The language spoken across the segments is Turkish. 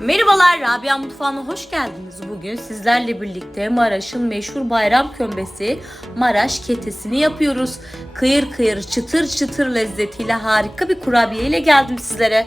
Merhabalar Rabia Mutfağı'na hoş geldiniz. Bugün sizlerle birlikte Maraş'ın meşhur bayram kömbesi Maraş ketesini yapıyoruz. Kıyır kıyır çıtır çıtır lezzetiyle harika bir kurabiye ile geldim sizlere.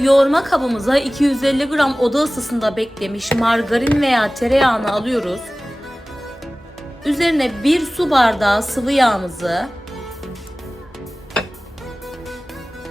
Yoğurma kabımıza 250 gram oda ısısında beklemiş margarin veya tereyağını alıyoruz. Üzerine 1 su bardağı sıvı yağımızı,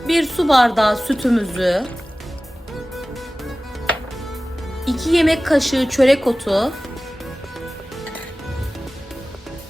1 su bardağı sütümüzü, 2 yemek kaşığı çörek otu,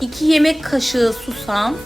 2 yemek kaşığı susam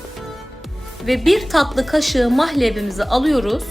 ve 1 tatlı kaşığı mahlebimizi alıyoruz.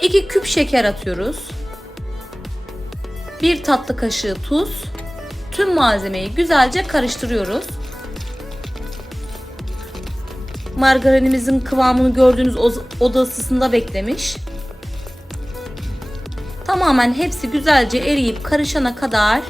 2 küp şeker atıyoruz. 1 tatlı kaşığı tuz. Tüm malzemeyi güzelce karıştırıyoruz. Margarinimizin kıvamını gördüğünüz oda ısısında beklemiş. Tamamen hepsi güzelce eriyip karışana kadar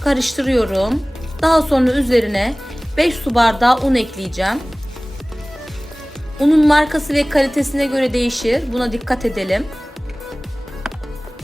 karıştırıyorum. Daha sonra üzerine 5 su bardağı un ekleyeceğim. Unun markası ve kalitesine göre değişir. Buna dikkat edelim.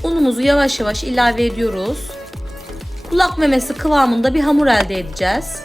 Unumuzu yavaş yavaş ilave ediyoruz. Kulak memesi kıvamında bir hamur elde edeceğiz.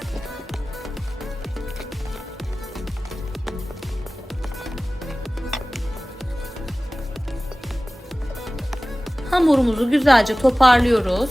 Hamurumuzu güzelce toparlıyoruz.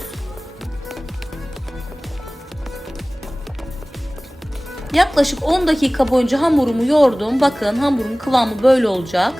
Yaklaşık 10 dakika boyunca hamurumu yoğurdum. Bakın hamurumun kıvamı böyle olacak.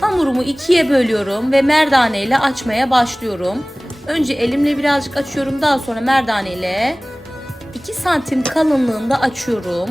Hamurumu ikiye bölüyorum ve merdane ile açmaya başlıyorum. Önce elimle birazcık açıyorum. Daha sonra merdane ile 2 santim kalınlığında açıyorum.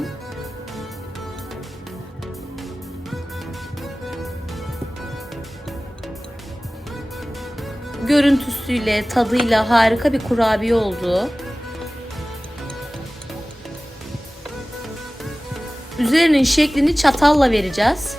Görüntüsüyle, tadıyla harika bir kurabiye oldu. Üzerinin şeklini çatalla vereceğiz.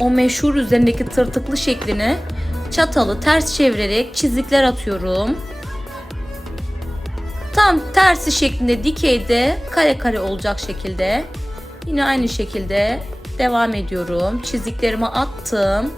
O meşhur üzerindeki tırtıklı şeklini çatalı ters çevirerek çizikler atıyorum. Tam tersi şeklinde dikeyde kare kare olacak şekilde. Yine aynı şekilde devam ediyorum. Çiziklerimi attım.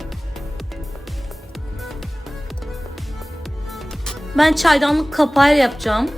Ben çaydanlık kapağıyla yapacağım.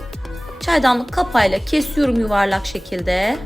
Çaydanlık kapağıyla kesiyorum yuvarlak şekilde.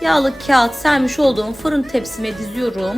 Yağlı kağıt sermiş olduğum fırın tepsime diziyorum.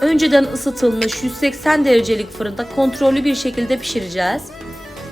Önceden ısıtılmış 180 derecelik fırında kontrollü bir şekilde pişireceğiz.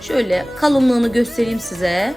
Şöyle kalınlığını göstereyim size.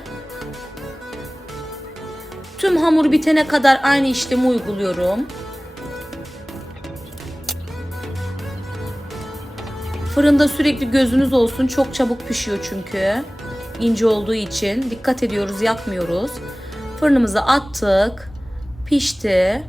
Tüm hamur bitene kadar aynı işlemi uyguluyorum. Fırında sürekli gözünüz olsun. Çok çabuk pişiyor çünkü. İnce olduğu için. Dikkat ediyoruz yakmıyoruz. Fırınımıza attık. Pişti.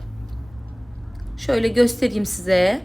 Şöyle göstereyim size.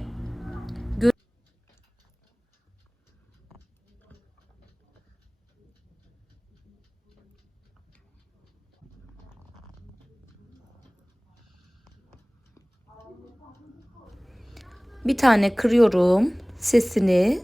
Bir tane kırıyorum. Sesini,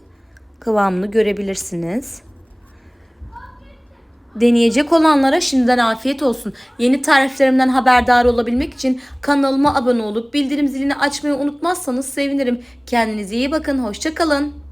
kıvamını görebilirsiniz. Deneyecek olanlara şimdiden afiyet olsun. Yeni tariflerimden haberdar olabilmek için kanalıma abone olup bildirim zilini açmayı unutmazsanız sevinirim. Kendinize iyi bakın. Hoşçakalın.